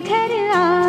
शिखर आ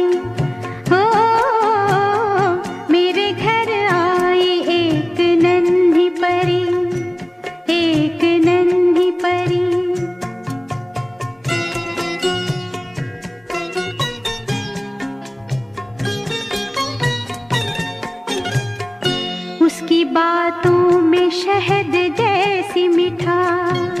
बातों में शहद जैसी मिठास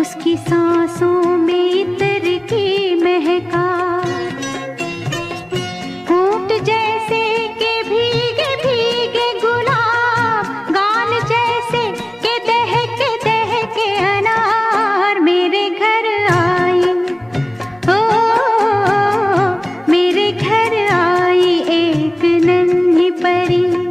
उसकी सांसों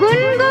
गुनगुन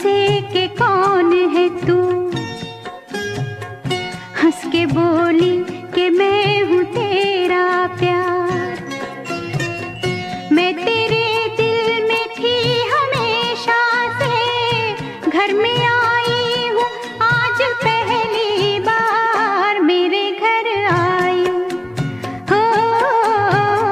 से के कौन है तू?